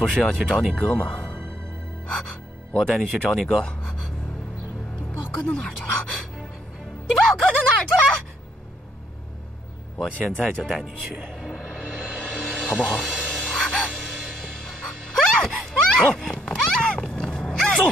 不是要去找你哥吗？我带你去找你哥。你把我哥弄哪儿去了？你把我哥弄哪儿去了？我现在就带你去，好不好？走，走。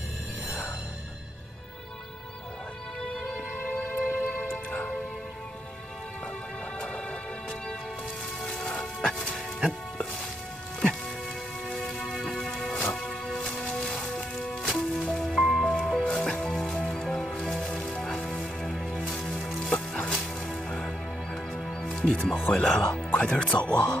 你们回来了？快点走啊！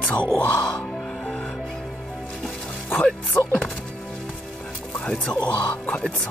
走啊！快走！快走啊！快走！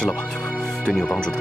吃了吧，对你有帮助的。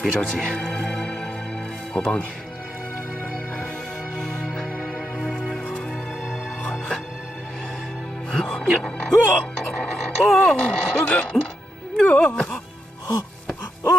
别着急，我帮你。啊啊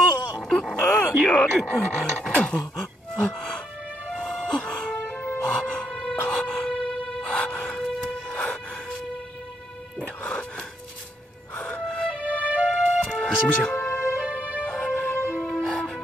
你行不行？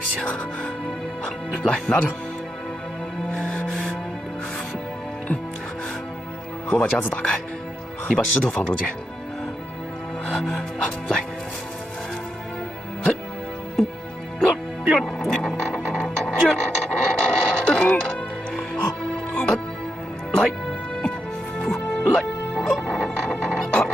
行，来拿着。我把夹子打开，你把石头放中间。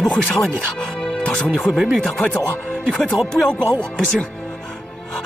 他们会杀了你的，到时候你会没命的。快走啊！你快走，不要管我！不行，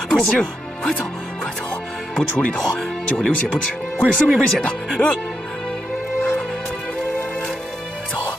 不行，快走，快走！不处理的话，就会流血不止，会有生命危险的。呃，走，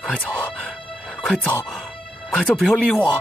快走，快走，快走！不要理我！啊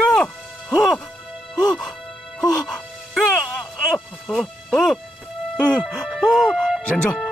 啊啊啊啊啊啊！忍着。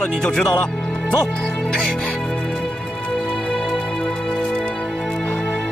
了你就知道了。走。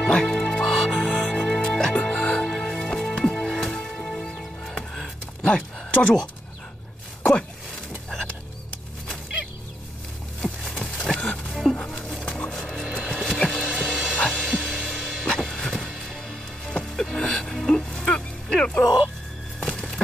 来，来，抓住我，快！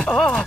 啊！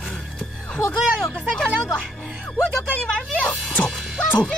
走，走，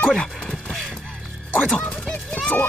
快点，快走，走啊！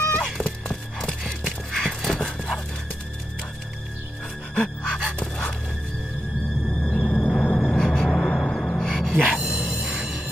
爷，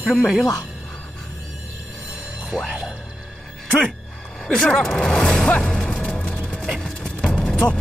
人没了，坏了，追！是，快，走，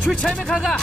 去前面看看，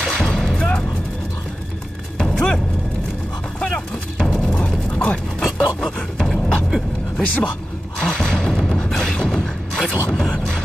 没事吧？啊！不要理我，快走！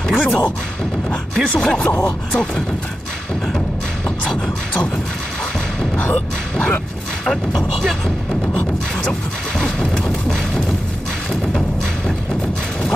快走！别说话！走啊！走！走走！走！快！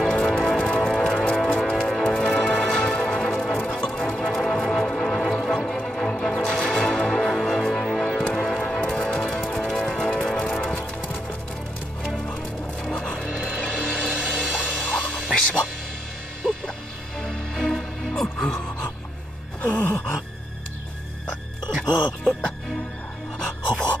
老婆，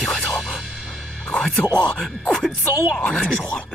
你快走，快走啊，快走啊！不要再说话了，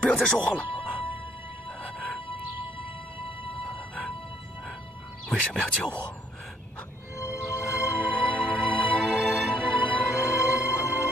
不要再说话了。为什么要救我？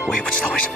我也不知道为什么。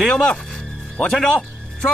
弟兄们，往前找。是。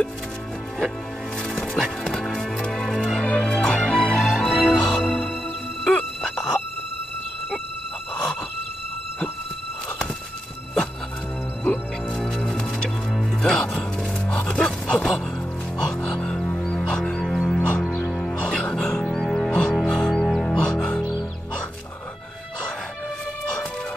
Uh...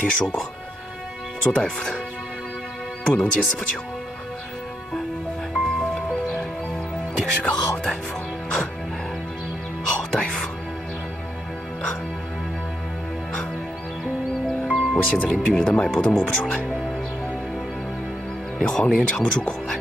爹说过，做大夫的不能见死不救。爹是个好大夫，好大夫。我现在连病人的脉搏都摸不出来，连黄连也尝不出苦来。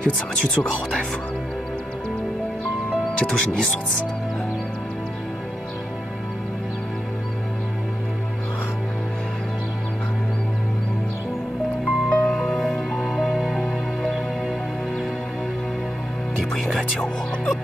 又怎么去做个好大夫？这都是你所赐的。救我。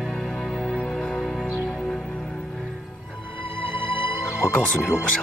我告诉你，陆无生，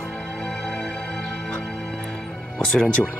我虽然救了你，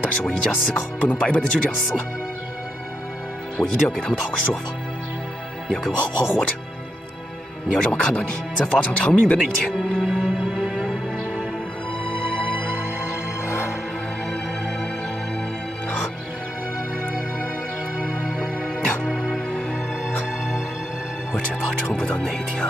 但是我一家四口不能白白的就这样死了。我一定要给他们讨个说法。你要给我好好活着，你要让我看到你在法场偿命的那一天。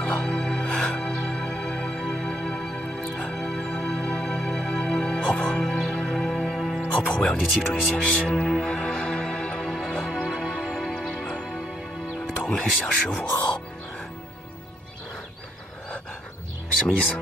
了。老婆，老婆，我要你记住一件事：铜陵乡十五号。什么意思？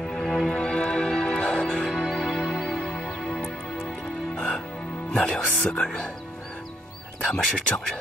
那里有四个人，他们是证人，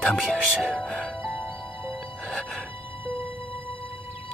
他们也是，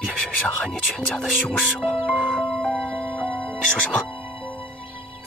也是杀害你全家的凶手。你说什么？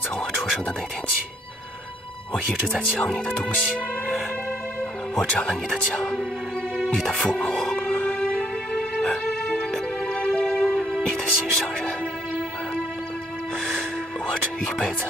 从我出生的那天起，我一直在抢你的东西，我占了你的家，你的父母，你的心上人，我这一辈子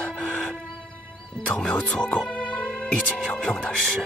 都没有做过一件有用的事。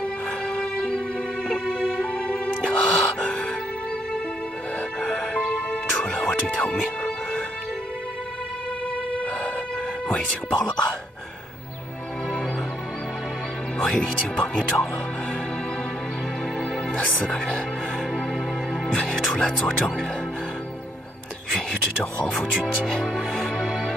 命，我已经报了案，我也已经帮你找了那四个人，愿意出来做证人，愿意指证皇甫俊杰，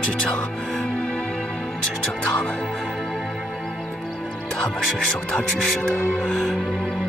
指证指证他们，他们是受他指使的，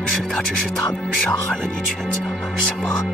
是他指使他们杀害了你全家。什么？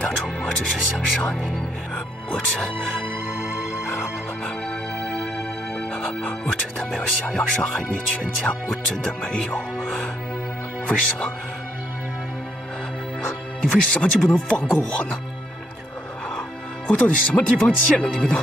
当初我只是想杀你，我真，我真的没有想要杀害你全家，我真的没有。为什么？你为什么就不能放过我呢？我到底什么地方欠了你们呢？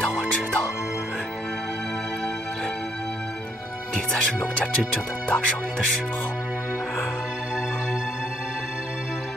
当我知道你才是龙家真正的大少爷的时候，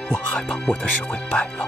我害怕我的事会败露，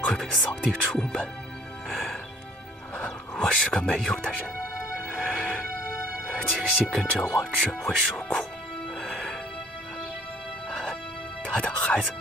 会被扫地出门。我是个没用的人，景信跟着我只会受苦，他的孩子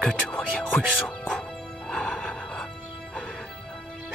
跟着我也会受苦。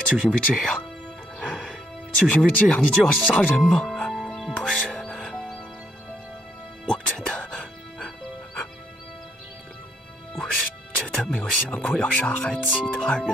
就因为这样，就因为这样，你就要杀人吗？过要杀害其他人，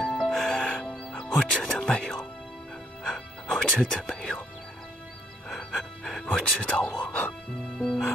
我真的没有，我真的没有。我知道我，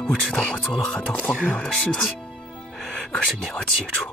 我知道我做了很多荒谬的事情，可是你要记住，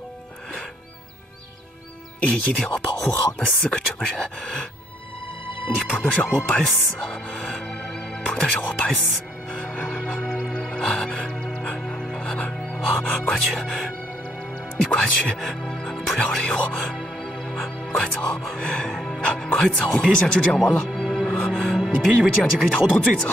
你一定要保护好那四个证人，你不能让我白死！不能让我白死！啊，快去！你快去！不要理我！快走！快走！你别想就这样完了！你别以为这样就可以逃脱罪责！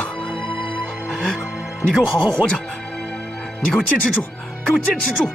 你给我好好活着！你给我坚持住！给我坚持住！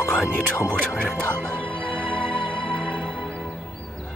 不管你承不承认他们，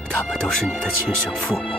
他们都是你的亲生父母。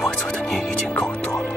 我做的孽已经够多了，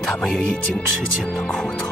他们也已经吃尽了苦头。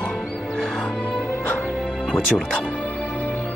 我救了他们，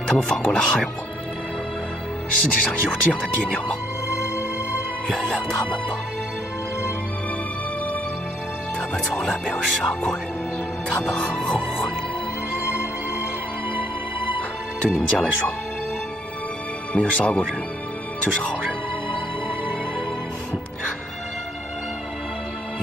他们反过来害我。世界上有这样的爹娘吗？原谅他们吧，他们从来没有杀过人，他们很后悔。对你们家来说，没有杀过人就是好人。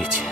以前，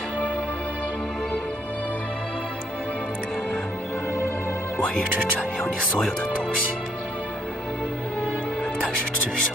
我一直占有你所有的东西，但是至少，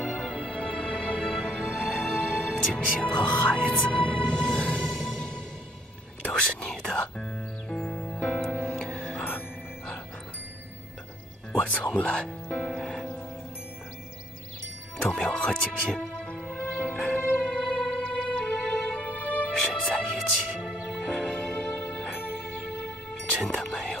真的没有。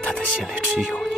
他的心里只有你。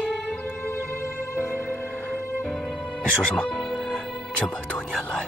你说什么？这么多年来，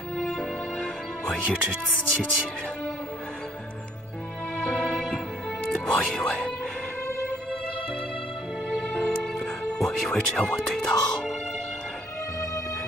我一直自欺欺人。我以为，我以为只要我对他好，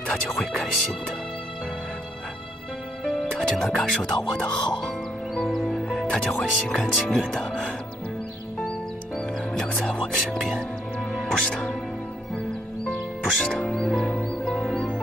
他就会开心的，他就能感受到我的好，他就会心甘情愿的留在我身边。不是的，不是的。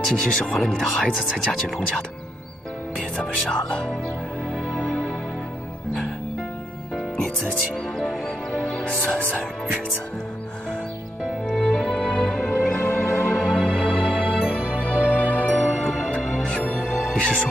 静心是怀了你的孩子才嫁进龙家的。别这么傻了，你自己算算日子。你是说，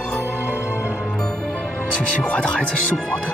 静心怀的孩子是我的？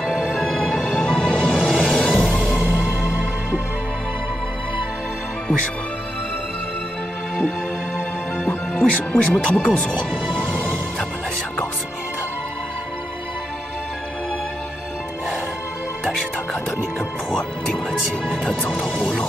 为为什么他不告诉我？他本来想告诉你的，但是他看到你跟普洱定了亲，他走投无路，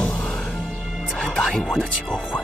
才答应我的求婚。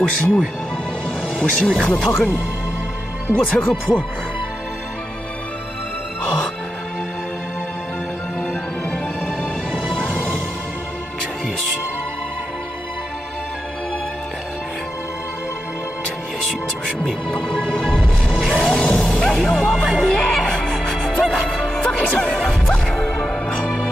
我是因为，我是因为看到他和你，我才和普洱。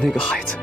那个孩子。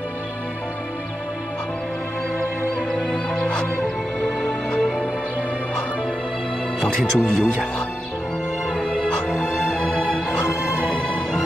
老天终于有眼了，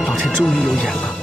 老天终于有眼了。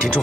顶住！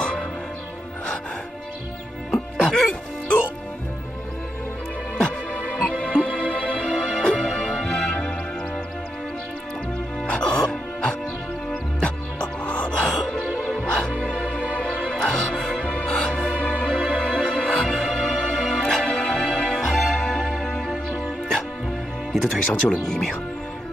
你的腿伤救了你一命，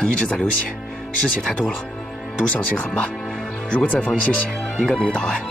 你一直在流血，失血太多了，毒上行很慢。如果再放一些血，应该没有大碍。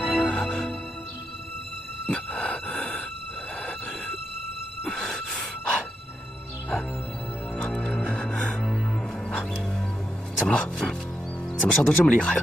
怎么了？怎么伤得这么厉害？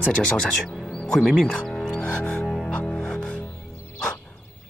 再这样烧下去，会没命的。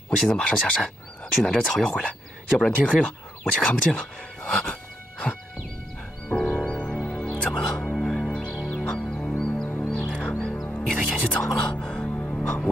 我现在马上下山，去拿点草药回来，要不然天黑了我就看不见了。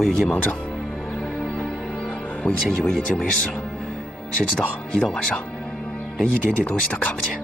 我有夜盲症。我以前以为眼睛没事了，谁知道一到晚上，连一点点东西都看不见。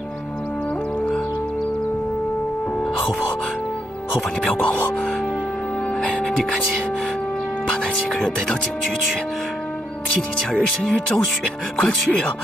侯伯，侯伯，你不要管我，你赶紧把那几个人带到警局去，替你家人伸冤昭雪，快去呀！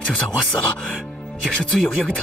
就算我死了，也是罪有应得。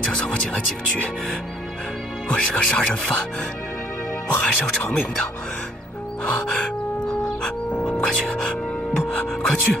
就算我进了警局，我是个杀人犯，我还是要偿命的。啊！快去，不，快去，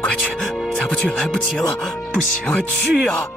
快去！再不去来不及了。不行，快去呀！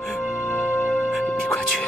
你快去，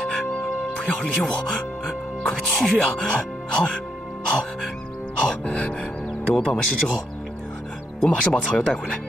不要理我，快去呀！好，好，好，等我办完事之后，我马上把草药带回来。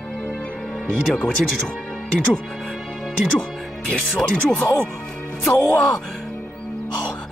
你一定要给我坚持住，顶住，顶住！别说了，顶住！走，走啊！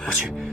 我去。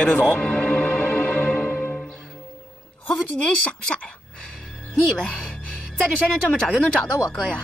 也得走。黄甫俊杰，你傻不傻呀？你以为在这山上这么找就能找到我哥呀？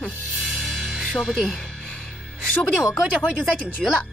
哼，说不定，说不定我哥这会儿已经在警局了。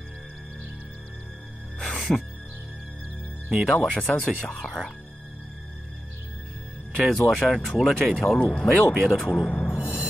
哼你当我是三岁小孩啊？这座山除了这条路，没有别的出路。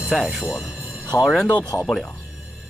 再说了，好人都跑不了，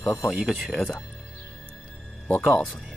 何况一个瘸子。我告诉你，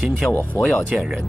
今天我活要见人，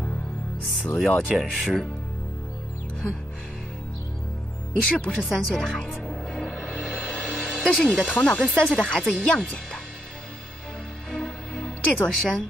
死要见尸。哼，你是不是三岁的孩子？但是你的头脑跟三岁的孩子一样简单。这座山，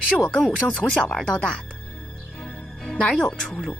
是我跟武生从小玩到大的，哪儿有出路，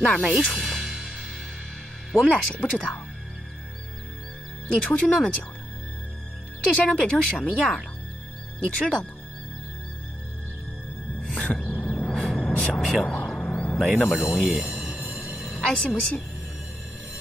哪儿没出路，我们俩谁不知道？你出去那么久了，这山上变成什么样了，你知道吗？哼，想骗我，没那么容易。爱信不信，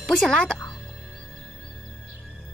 不信拉倒。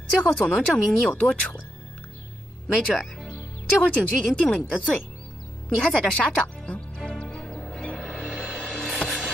最后总能证明你有多蠢。没准儿，这会儿警局已经定了你的罪，你还在这傻找呢。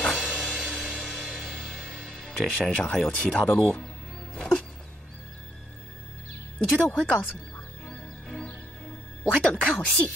这山上还有其他的路？你觉得我会告诉你吗？我还等着看好戏。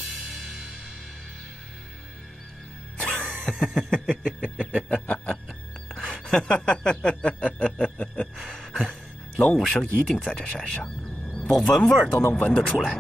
龙武生一定在这山上，我闻味儿都能闻得出来。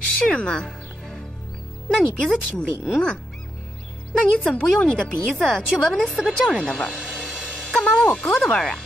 是。是吗？那你鼻子挺灵啊。那你怎么不用你的鼻子去闻闻那四个证人的味儿？干嘛闻我哥的味儿啊？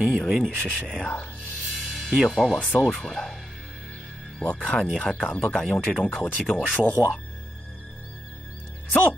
你以为你是谁啊？一会儿我搜出来，我看你还敢不敢用这种口气跟我说话？搜！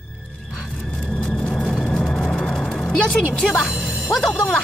要去你们去吧，我走不动了。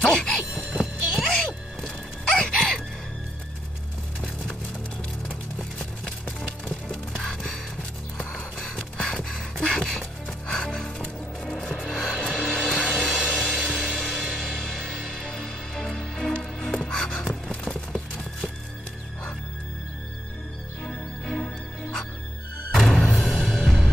走。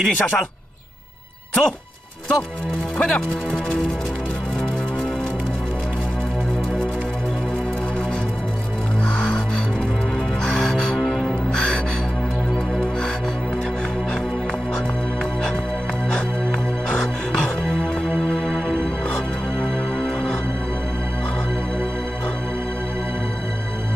一定下山了，走，走，快点！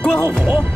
关后谱。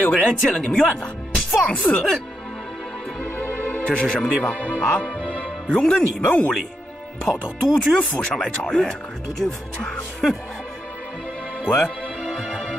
有个人进了你们院子，放肆！这是什么地方啊？容得你们无礼，跑到督军府上来找人？这可是督军府，哼！滚！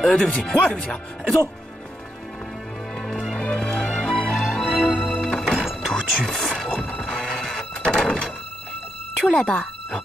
呃，对不起，滚！对不起啊，走。督军府，出来吧。老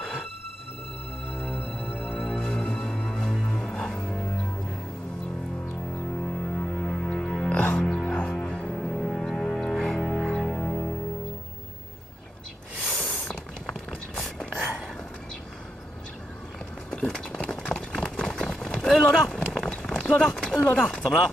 大，怎么了？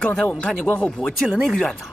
刚才我们看见关后谱进了那个院子。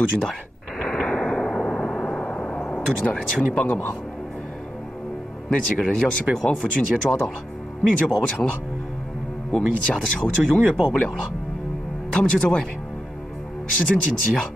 督军大人，督军大人，求您帮个忙。那几个人要是被皇甫俊杰抓到了，命就保不成了，我们一家的仇就永远报不了了。他们就在外面，时间紧急啊！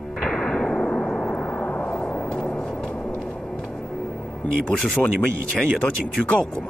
你不是说你们以前也到警局告过吗？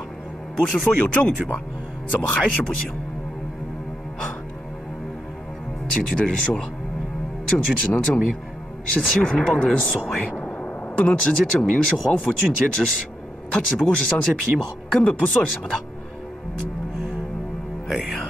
不是说有证据吗？怎么还是不行？警局的人说了，证据只能证明。是青红帮的人所为，不能直接证明是皇甫俊杰指使，他只不过是伤些皮毛，根本不算什么的。哎呀，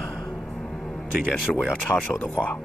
这件事我要插手的话，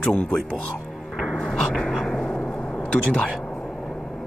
终归不好。啊，督军大人，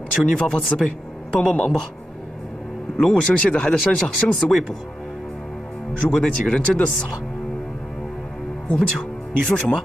求您发发慈悲，帮帮忙吧。龙武生现在还在山上，生死未卜。如果那几个人真的死了，我们就……你说什么？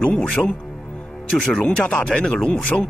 龙武生，就是龙家大宅那个龙武生。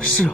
是啊。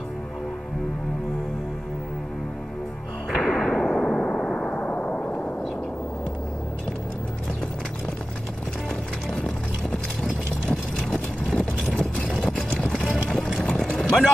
慢着！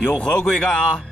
有何贵干啊？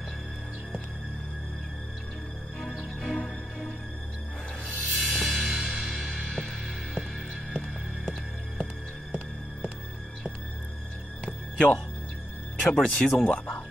这不是齐总管吗？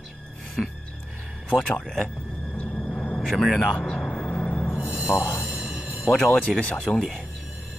哼，我找人。什么人呢？哦，我找我几个小兄弟。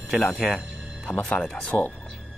这两天。他们犯了点错误，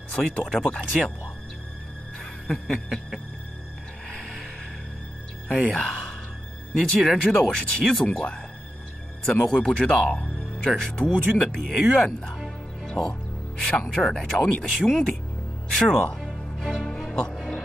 所以躲着不敢见我。哎呀，你既然知道我是齐总管，怎么会不知道这儿是督军的别院呢？哦，上这儿来找你的兄弟，是吗？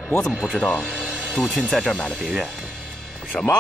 哦，我怎么不知道督军在这儿买了别院？什么？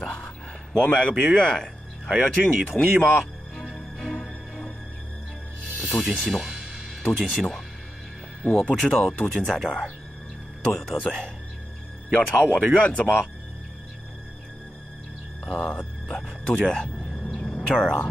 啊，我买个别院还要经你同意吗？督军息怒，督军息怒，我不知道督军在这儿，多有得罪。要查我的院子吗？呃，不，督军，这儿啊，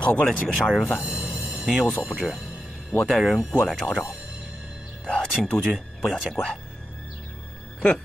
跑过来几个杀人犯，您有所不知，我带人过来找找，请督军不要见怪。哼，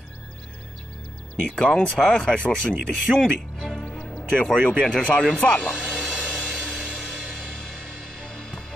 你刚才还说是你的兄弟，这会儿又变成杀人犯了。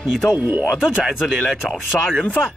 你到我的宅子里来找杀人犯，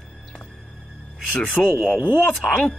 是说我窝藏？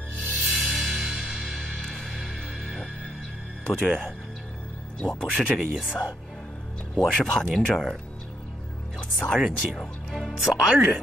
督军，我不是这个意思，我是怕您这儿有杂人进入。杂人？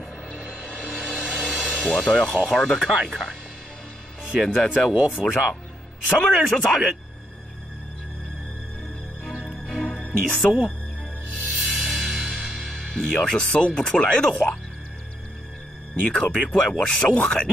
我倒要好好的看一看，现在在我府上，什么人是杂人？你搜啊！你要是搜不出来的话，你可别怪我手狠。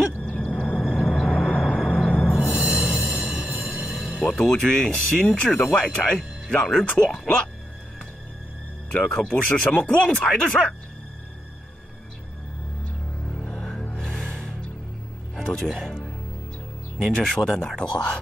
我督军新置的外宅让人闯了，这可不是什么光彩的事儿。督军，您这说的哪儿的话？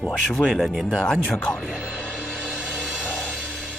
我是为了您的安全考虑，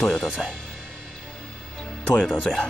多有得罪。多有得罪了，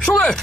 诸位，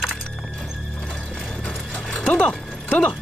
等等，等等，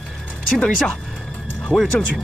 请等一下，我有证据，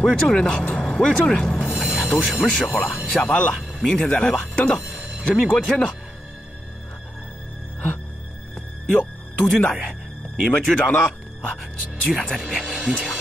我有证人呢，我有证人。哎呀，都什么时候了？下班了，明天再来吧。等等，人命关天呢。啊，哟，督军大人。你们局长呢？啊，局长在里面，您请。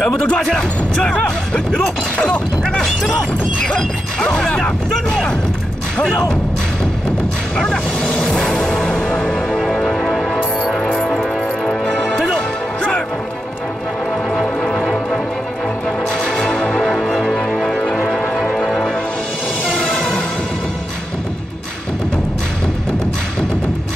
全部都抓起来！是是，别动，别动，别动，别动！站住！别动！哪儿去？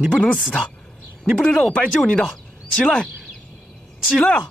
你不能死的，你不能让我白救你的，起来，起来啊！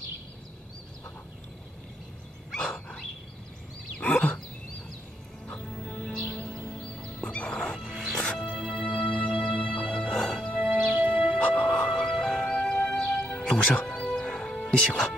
龙武生，你醒了。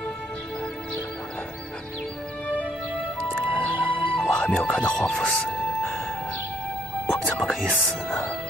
我还没有看到皇父死，我怎么可以死呢？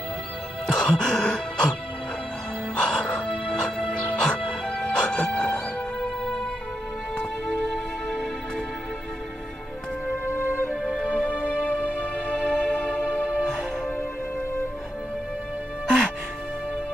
哎，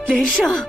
连胜，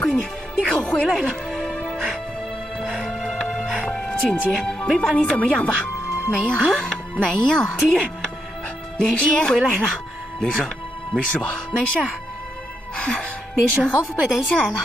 闺女，你可回来了。俊杰没把你怎么样吧？没有啊，没有。庭院，连生回来了。连生，没事吧？没事儿。连生，皇甫被逮起来了。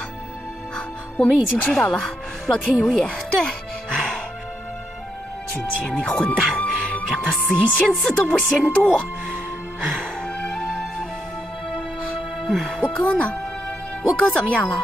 我们已经知道了，老天有眼。对。哎，俊杰那个混蛋，让他死一千次都不嫌多。嗯，我哥呢？我哥怎么样了？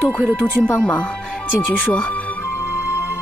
多亏了督军帮忙，警局说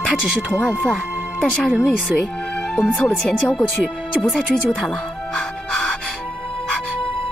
他只是同案犯，但杀人未遂。我们凑了钱交过去，就不再追究他了。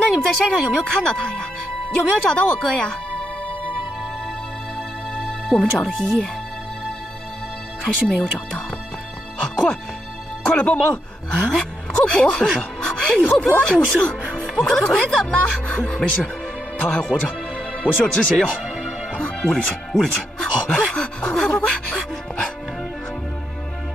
那你们在山上有没有看到他呀？有没有找到我哥呀？我们找了一夜，还是没有找到。啊，快，快来帮忙！哎，后婆，后婆，武生，我哥的腿怎么了？没事，他还活着。我需要止血药。屋里去，屋里去。好，来，快快快快！